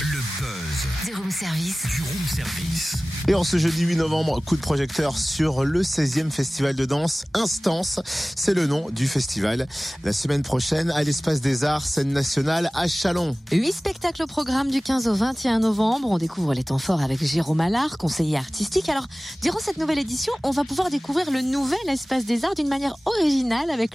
Le buzz Du room service. du room service. Et en ce jeudi 8 novembre, coup de projecteur sur le 16e festival de danse Instance. C'est le nom du festival. La semaine prochaine, à l'espace des arts, scène nationale à Chalon. Huit spectacles au programme du 15 au 21 novembre. On découvre les temps forts avec Jérôme Allard, conseiller artistique. Alors, durant cette nouvelle édition, on va pouvoir découvrir le nouvel espace des arts d'une manière originale avec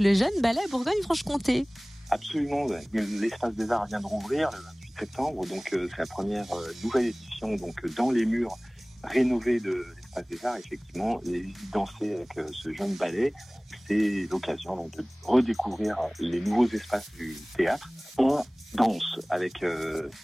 le jeune ballet Bourgogne-Franche-Comté. Absolument, l'espace des arts vient de rouvrir le 28 septembre, donc euh, c'est la première euh, nouvelle édition donc euh, dans les murs rénovés de l'espace des arts, effectivement, et danser avec euh, ce jeune ballet, c'est l'occasion donc de redécouvrir les nouveaux espaces du théâtre. En danse avec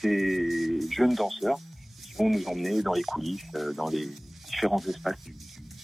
ces jeunes danseurs qui vont nous emmener dans les coulisses, dans les différents espaces du, du-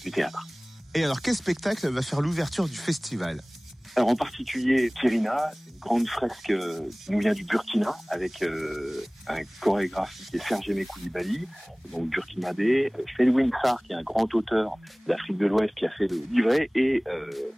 du théâtre. Et alors, quel spectacle va faire l'ouverture du festival? Alors en particulier Tirina, une grande fresque euh, qui nous vient du Burkina avec euh, un chorégraphe qui est Serge Koulibaly, donc burkinabé, euh, Felwin Sarr qui est un grand auteur d'Afrique de l'Ouest qui a fait le livret et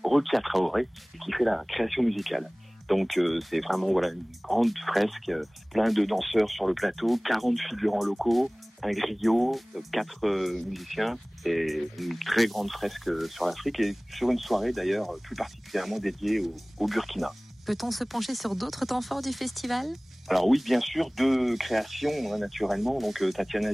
Rekia Traoré qui fait la création musicale. Donc euh, c'est vraiment voilà une grande fresque, plein de danseurs sur le plateau, 40 figurants locaux, un griot, euh, quatre musiciens et une très grande fresque sur l'Afrique et sur une soirée d'ailleurs plus particulièrement dédiée au, au Burkina. Peut-on se pencher sur d'autres temps forts du festival? Alors oui, bien sûr, deux créations hein, naturellement. Donc euh, Tatiana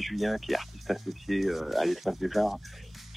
Julien, qui est artiste associée euh, à l'Espace des Arts,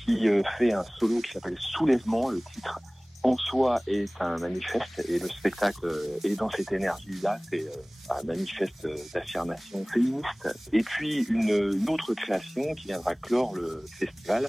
qui euh, fait un solo qui s'appelle Soulèvement. Le titre en soi est un manifeste et le spectacle est dans cette énergie-là. C'est un manifeste d'affirmation féministe. Et puis une, autre création qui viendra clore le festival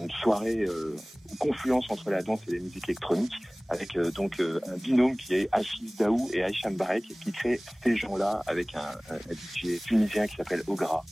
une soirée euh, confluence entre la danse et les musiques électroniques avec euh, donc euh, un binôme qui est Achis Daou et Aïcham Barek qui crée ces gens-là avec un, un, un DJ tunisien qui s'appelle Ogra.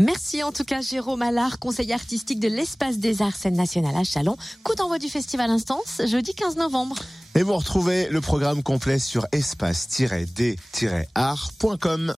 Merci en tout cas Jérôme Allard, conseiller artistique de l'espace des arts scène nationale à Chalon. Coup d'envoi du festival Instance, jeudi 15 novembre. Et vous retrouvez le programme complet sur espace-d-art.com.